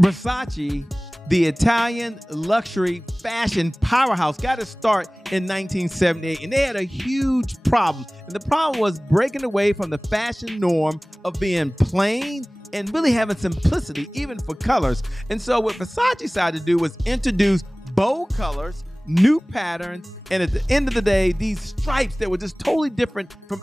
Versace, the Italian luxury fashion powerhouse, got its start in 1978, and they had a huge problem. And the problem was breaking away from the fashion norm of being plain and really having simplicity, even for colors. And so, what Versace decided to do was introduce bold colors new patterns, and at the end of the day, these stripes that were just totally different from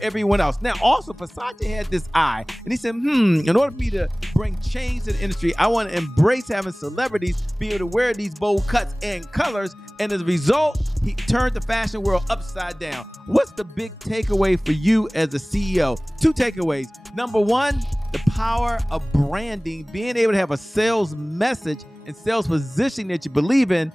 everyone else. Now, also, Versace had this eye, and he said, hmm, in order for me to bring change to the industry, I want to embrace having celebrities be able to wear these bold cuts and colors. And as a result, he turned the fashion world upside down. What's the big takeaway for you as a CEO? Two takeaways. Number one, the power of branding, being able to have a sales message and sales positioning that you believe in.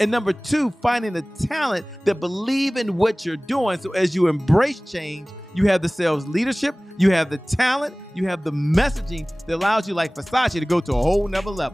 And number two, finding the talent that believe in what you're doing. So as you embrace change, you have the sales leadership, you have the talent, you have the messaging that allows you, like Versace, to go to a whole nother level.